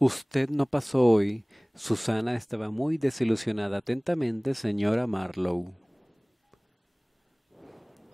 Usted no pasó hoy. Susana estaba muy desilusionada. Atentamente, señora Marlowe.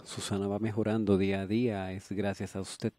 Susana va mejorando día a día, es gracias a usted.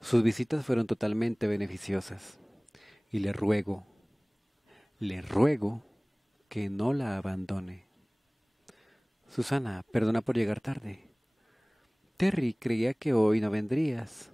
Sus visitas fueron totalmente beneficiosas. Y le ruego, le ruego que no la abandone. Susana, perdona por llegar tarde. Terry creía que hoy no vendrías.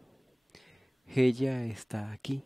Ella está aquí.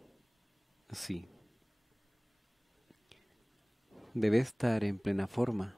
Sí. Debe estar en plena forma.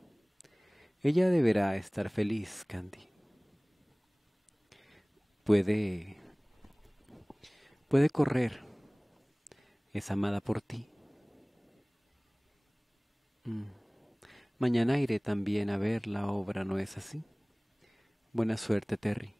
Ella deberá estar feliz, Candy. Puede... puede correr. Es amada por ti. Mm. Mañana iré también a ver la obra, ¿no es así? Buena suerte, Terry.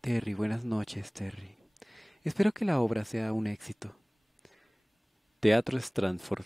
Terry, buenas noches, Terry. Espero que la obra sea un éxito. Teatro Stranford.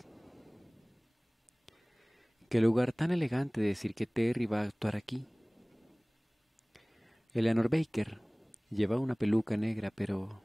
Qué lugar tan elegante decir que Terry va a actuar aquí. Eleanor Baker lleva una peluca negra, pero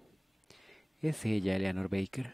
¿es ella Eleanor Baker?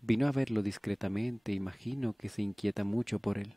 Vino a verlo discretamente, imagino que se inquieta mucho por él.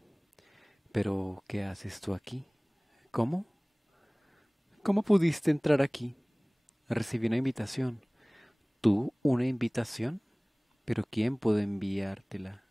Pero, ¿qué haces tú aquí? ¿Cómo? ¿Cómo pudiste entrar aquí? Recibí una invitación. ¿Tú una invitación? ¿Pero quién puede enviártela?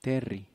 Terry.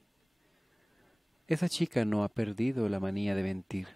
Esa chica no ha perdido la manía de mentir.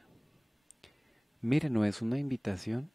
Mire, ¿no es una invitación?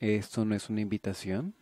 ¿Esto no es una invitación?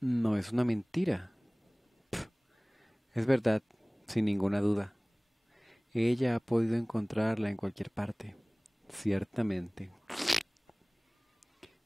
No es una mentira. es verdad, sin ninguna duda. Ella ha podido encontrarla en cualquier parte. Ciertamente.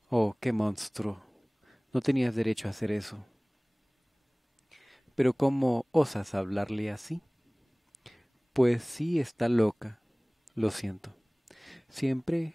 Oh, qué monstruo. No tenías derecho a hacer eso. Pero ¿cómo osas hablarle así? Pues sí está loca. Lo siento. Siempre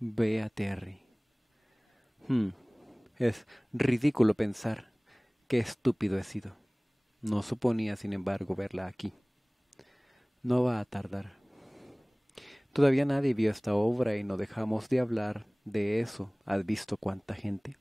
ve a Terry. Hmm. Es ridículo pensar. Qué estúpido he sido. No suponía, sin embargo, verla aquí. No va a tardar. Todavía nadie vio esta obra y no dejamos de hablar de eso. ¿Has visto cuánta gente?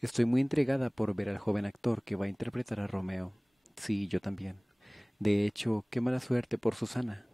Estoy muy intrigada por ver al joven actor que va a interpretar a Romeo. Sí, yo también. De hecho, qué mala suerte por Susana.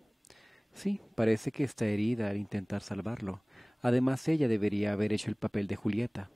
Sí, parece que está herida al intentar salvarlo. Además, ella debería haber hecho el papel de Julieta.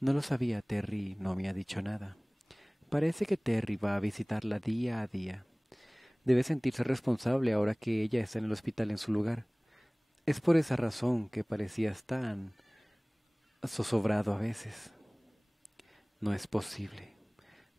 No lo sabía, Terry no me ha dicho nada. Parece que Terry va a visitarla día a día. Debe sentirse responsable ahora que ella está en el hospital en su lugar. Es por esa razón que parecías tan zozobrado a veces. No es posible.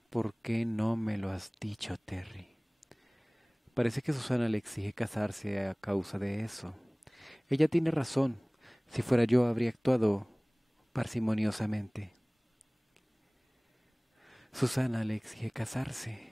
¿Por qué no me lo has dicho, Terry? Parece que Susana le exige casarse a causa de eso. Ella tiene razón. Si fuera yo habría actuado parsimoniosamente. Susana le exige casarse.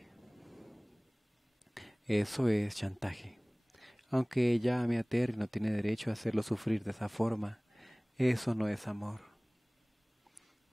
Eso es chantaje. Aunque ella ame a Terry, no tiene derecho a hacerlo sufrir de esa forma. Eso no es amor.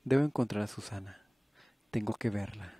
Debo encontrar a Susana. Tengo que verla.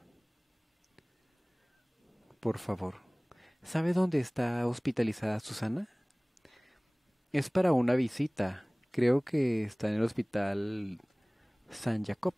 Por favor, ¿sabe dónde está hospitalizada Susana? Es para una visita. Creo que está en el hospital San Jacob.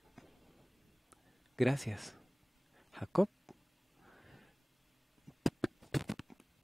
Gracias. Jacob.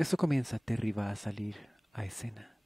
Esto comienza, Terry va a salir a escena.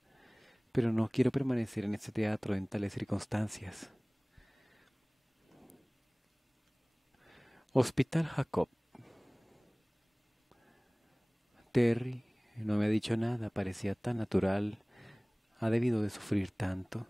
Pero no quiero permanecer en este teatro en tales circunstancias. Hospital Jacob. Terry no me ha dicho nada, parecía tan natural. Ha debido de sufrir tanto.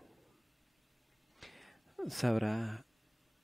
¿Sabrá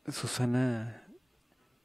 Susana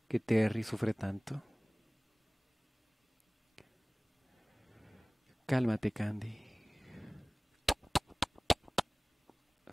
que Terry sufre tanto? Cálmate, Candy.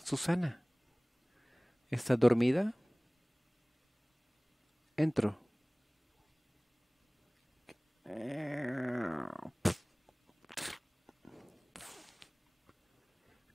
Susana, ¿estás dormida? Entro.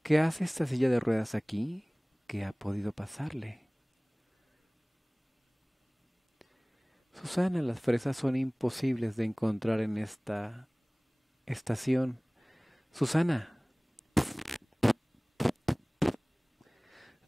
¿Qué hace esta silla de ruedas aquí? ¿Qué ha podido pasarle? Susana, las fresas son imposibles de encontrar en esta estación. Susana,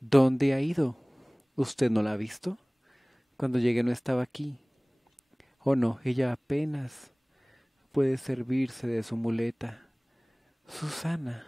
¿dónde ha ido? ¿Usted no la ha visto? Cuando llegué no estaba aquí. Oh no, ella apenas puede servirse de su muleta. Susana.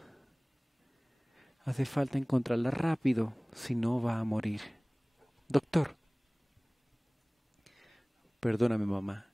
Hace falta encontrarla rápido, si no va a morir. Doctor. Perdóname, mamá.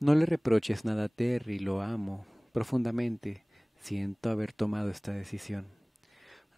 No le reproches nada a Terry, lo amo profundamente. Siento haber tomado esta decisión.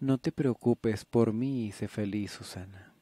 No te preocupes por mí y sé feliz, Susana.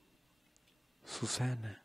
Susana.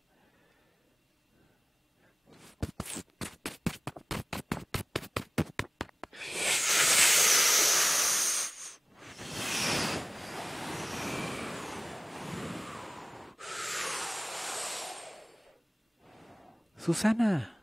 Susana.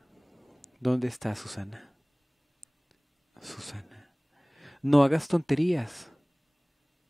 ¿Dónde está Susana? Susana. No hagas tonterías.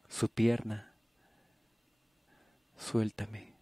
Su pierna. Suéltame.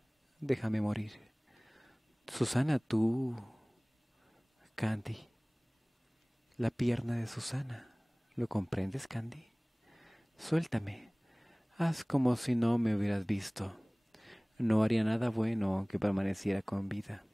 Déjame morir. Susana, tú. Candy. La pierna de Susana. ¿Lo comprendes, Candy? Suéltame. Haz como si no me hubieras visto. No haría nada bueno aunque permaneciera con vida.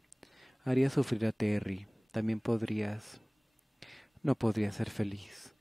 Haría sufrir a Terry. También podrías... No podría ser feliz.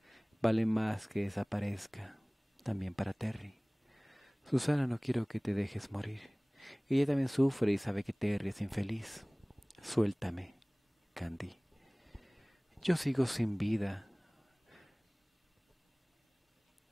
Vale más que desaparezca. También para Terry. Susana, no quiero que te dejes morir. Ella también sufre y sabe que Terry es infeliz. Suéltame, Candy. Yo sigo sin vida.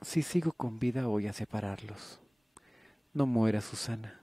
Si sigo con vida voy a separarlos. No muera Susana.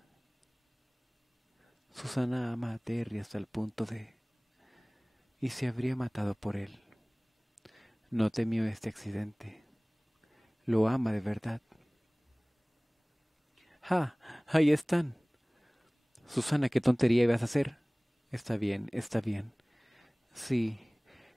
Susana ama a Terry hasta el punto de... y se habría matado por él. No temió este accidente. Lo ama de verdad. ¡Ah! Ahí están. Susana, ¿qué tontería ibas a hacer? Está bien, está bien. Sí,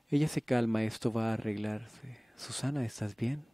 ella se calma, esto va a arreglarse. Susana, ¿estás bien?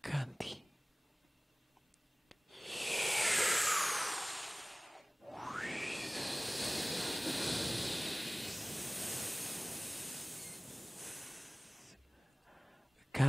Candy.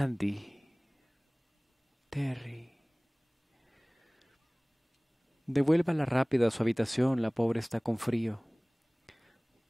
Candy, Terry. Devuélvala rápido a su habitación, la pobre está con frío.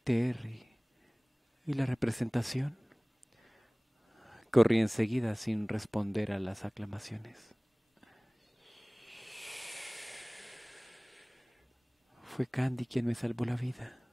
Terry. ¿Y la representación? Corrí enseguida sin responder a las aclamaciones. Fue Candy quien me salvó la vida.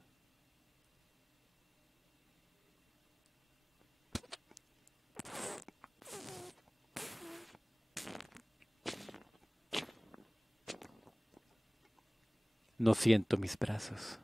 No siento mis brazos.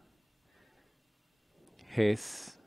Es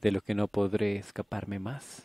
de lo que no podré escaparme más.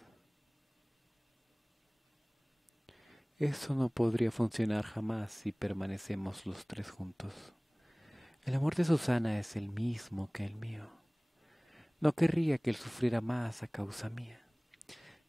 Eso no podría funcionar jamás si permanecemos los tres juntos. El amor de Susana es el mismo que el mío. No querría que él sufriera más a causa mía.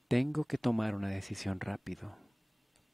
Tengo que tomar una decisión rápido.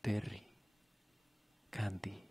Terry. Candy.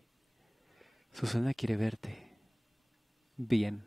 Susana quiere verte. Bien.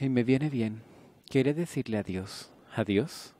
Y me viene bien. Quiere decirle adiós. ¿Adiós?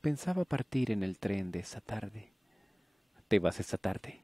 Pensaba partir en el tren de esta tarde. ¿Te vas esta tarde?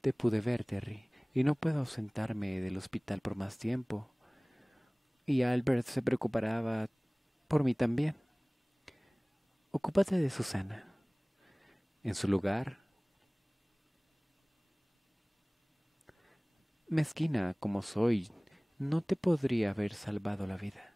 Te pude ver, Terry, y no puedo ausentarme del hospital por más tiempo. Y Albert se preocupará por mí también. Ocúpate de Susana. En su lugar, Mezquina como soy, no te podría haber salvado la vida.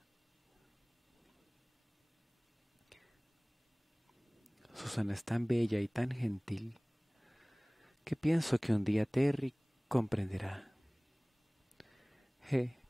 Susana es tan bella y tan gentil que pienso que un día Terry comprenderá.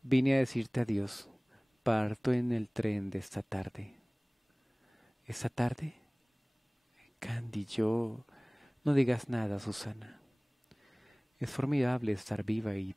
Vine a decirte adiós. Parto en el tren de esta tarde. ¿Esta tarde? Candy, yo... No digas nada, Susana. Es formidable estar viva y,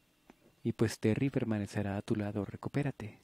y pues Terry permanecerá a tu lado. Recupérate.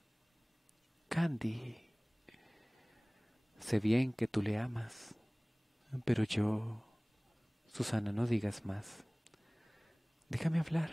Candy. Sé bien que tú le amas, pero yo... Susana, no digas más. Déjame hablar.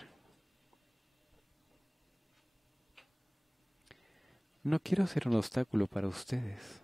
No quiero ser un obstáculo para ustedes.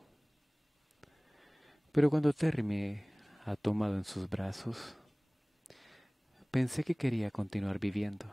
Pero cuando Terry me ha tomado en sus brazos, Pensé que quería continuar viviendo.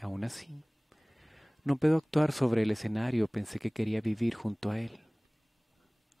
Aún así, no puedo actuar sobre el escenario, pensé que quería vivir junto a él.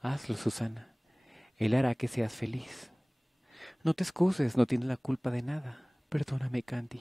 Hazlo, Susana. Él hará que seas feliz. No te excuses, no tienes la culpa de nada. Perdóname, Candy.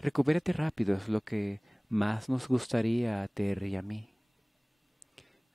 Recupérate rápido, es lo que más nos gustaría a Terry y a mí.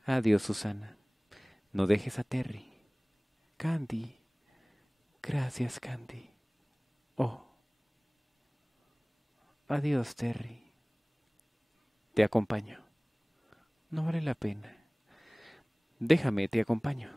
Adiós, Susana. No dejes a Terry. Candy. Gracias, Candy. Oh. Adiós, Terry. Te acompaño. No vale la pena. Déjame, te acompaño.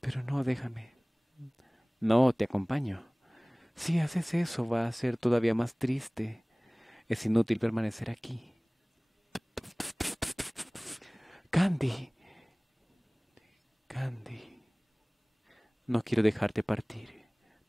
Pero no, déjame. No, te acompaño. Si haces eso va a ser todavía más triste. Es inútil permanecer aquí. Candy. Candy. No quiero dejarte partir.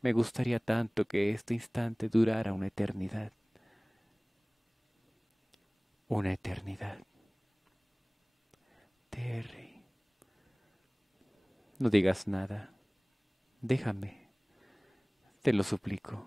Me gustaría tanto que este instante durara una eternidad. Una eternidad. Terry. No digas nada. Déjame. Te lo suplico.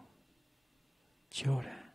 Llora.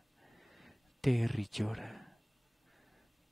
Terry llora.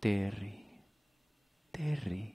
Terry. Terry.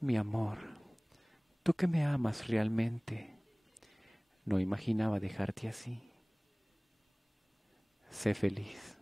Mi amor. Tú que me amas realmente. No imaginaba dejarte así. Sé feliz.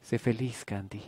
Sé feliz, Candy.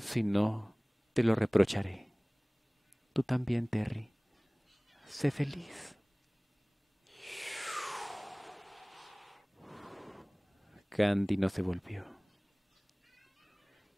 Si no, te lo reprocharé. Tú también, Terry. Sé feliz. Candy no se volvió.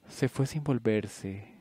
Se fue sin volverse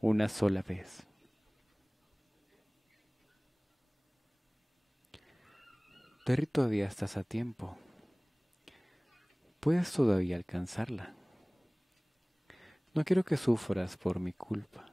una sola vez. Terry todavía estás a tiempo. Puedes todavía alcanzarla. No quiero que sufras por mi culpa.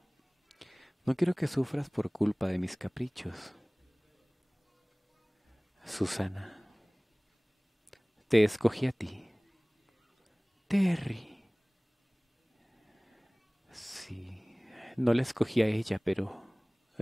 No quiero que sufras por culpa de mis caprichos. Susana. Te escogí a ti. Terry. Sí, no la escogí a ella, pero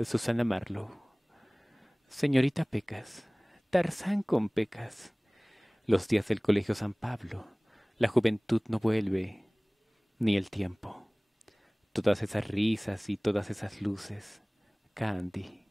Susana Marlowe. Señorita Pecas. Tarzán con Pecas. Los días del Colegio San Pablo. La juventud no vuelve, ni el tiempo. Todas esas risas y todas esas luces. Candy.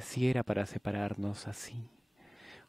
Si era para separarnos así.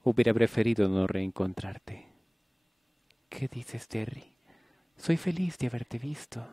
Hubiera preferido no reencontrarte. ¿Qué dices, Terry? Soy feliz de haberte visto.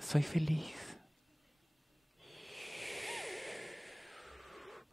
Soy feliz.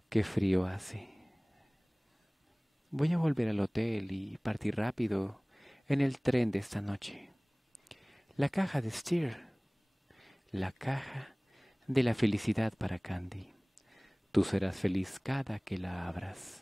Qué frío hace. Voy a volver al hotel y partir rápido en el tren de esta noche. La caja de Steer. La caja de la felicidad para Candy. Tú serás feliz cada que la abras.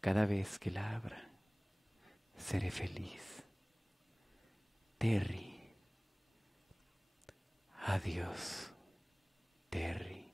Cada vez que la abra, seré feliz. Terry. Adiós, Terry.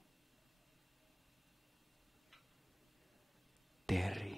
Terry.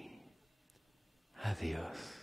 Adiós.